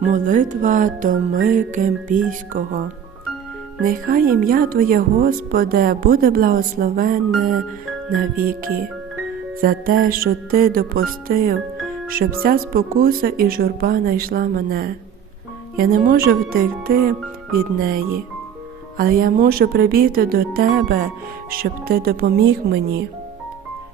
Молитва Томи Кемпійського. Нехай ім'я Твоє, Господе, буде благословенне навіки, за те, що Ти допустив, щоб вся спокуса і журба найшла мене. Я не можу втекти від неї, але я можу прибігти до Тебе, щоб Ти допоміг мені,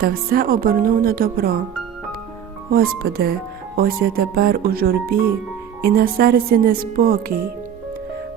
та все обернув на добро. Господи, ось я тепер у журбі і на серці неспокій,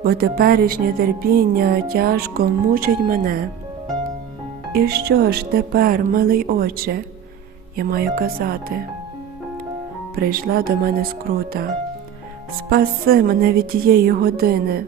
бо теперішнє терпіння тяжко мучить мене. І що ж тепер, милий Отче, я маю казати? Прийшла до мене скрута, спаси мене від тієї години.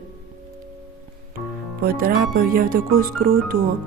Потрапив я в таку скруту,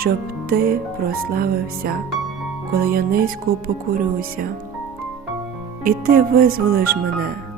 щоб ти прославився, коли я низько покурюся і Ти визволиш мене.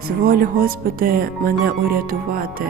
Зволь, Господи, мене урятувати,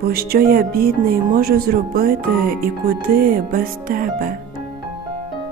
бо що я бідний можу зробити і куди без Тебе?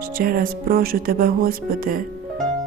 Ще раз прошу Тебе, Господи,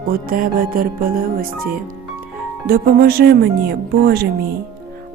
у Тебе терпеливості. Допоможи мені, Боже мій,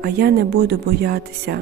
а я не буду боятися.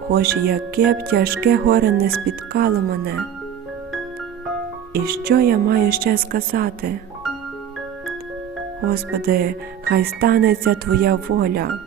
Хоч яке б тяжке горе не спіткало мене. І що я маю ще сказати? Господи, хай станеться Твоя воля.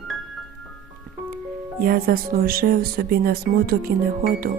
Я заслужив собі на смуток і негоду,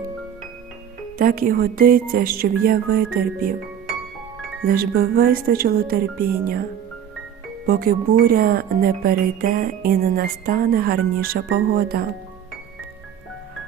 так і годиться, щоб я витерпів, лиш би вистачило терпіння, поки буря не перейде і не настане гарніша погода.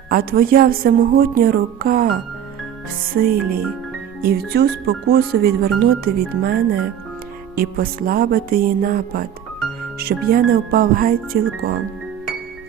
А Твоя всемогутня рука в силі і в цю спокусу відвернути від мене і послабити її напад, щоб я не впав геть цілком,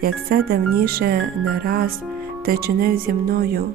як це давніше не раз ти чинив зі мною.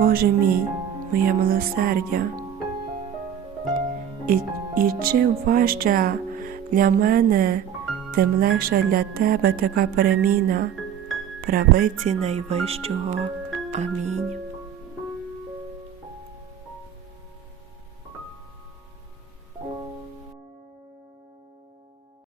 Боже мій, моє милосердя. І, і чим важча для мене, тим легша для тебе така переміна правиці найвищого. Амінь.